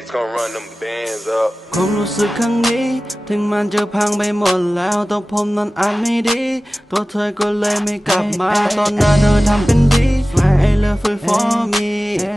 X gon' run them bands up. ความรู้สึกครั้งนี้ ถึงมันจะพังไปหมดแล้วตัวผมนั้นอาจไม่ดี ตัวเธอก็เลยไม่กลับมา ตอนหน้าเธอทำเป็นดีไอ้เลิฟ for me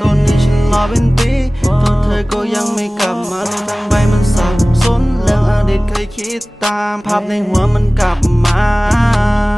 ตอนนี้ฉันรอเป็นปีตัวเธอก็ยังไม่กลับมาโลกทั้งใบมันสับสนเรื่องอดีตเคยคิดตามภาพในหัวมันกลับมาใช้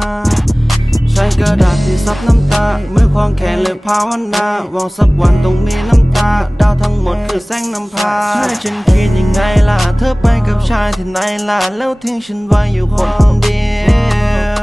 กระดาษที่ซับน้ำตา มือควงแขนเลยภาวนาวังสักวันต้องมีน้ำตา ดาวทั้งหมดคือแสงนำพาใช่ฉันคิดยังไงล่ะ เธอไปกับชายที่ไหนล่ะ แล้วทิ้งฉันไว้อยู่คนเดีย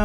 ว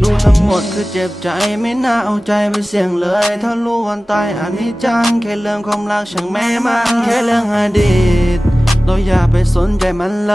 รู้ทั้งหมดคือเจ็บใจไม่น่าเอาใจไปเสี่ยงเลย ถ้ารู้วันตายอันนี้จัง แค่เรื่องความรักช่างแม่มันแค่เรื่องอดีต เราอย่าไปสนใจมันเล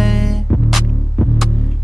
ย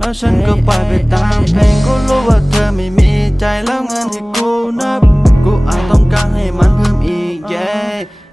แล้วฉันก็ไปไปตามเพลงก็รู้ว่าเธอไม่มีใจแล้วเงินที่กูนับ กูอาจต้องการให้มันเพิ่มอีกแย่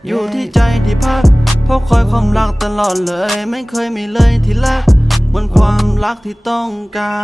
อยู่ที่ใจที่พักเพราะคอยความรักตลอดเลย ไม่เคยมีเลยที่รักเหมือนความรักที่ต้องกา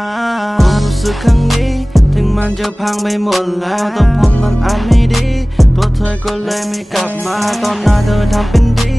รความรู้สึกครั้งนี้ ถึงมันจะพังไปหมดแล้วแตัวผมนั้นอาจไม่ดี ตัวเธอก็เลยไม่กลับมา ตอนหน้าเธอทำเป็นดี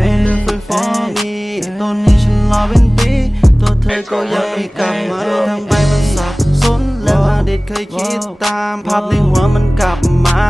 ไอ้เลิฟ for me ตอนนี้ฉันรอเป็นปี ตัวเธอก็ยัง กลับมาทั้งใบมันสับสนแล้วอดีตเคยคิดตามภาพในหัวมันกลับมา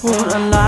พูดอะไร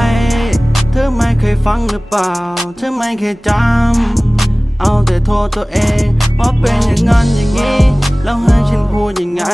เธอไม่เคยฟังหรือเปล่า เธอไม่เคยจำ เอาแต่โทษตัวเองว่าเป็นอย่างนั้นอย่างนี้แล้วให้ฉันพูดยังไง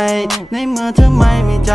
ในเมื่อเธอไม่มีใจ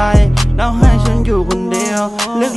แล้วให้ฉันอยู่คนเดียว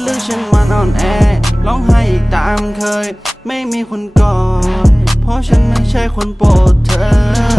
ลึกๆฉันมันอ่อนแอร้องไห้อีกตามเคย ไม่มีคนกอดเพราะฉันไม่ใช่คนโปรดเธอ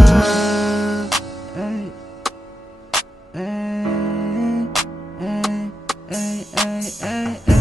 เอ้ย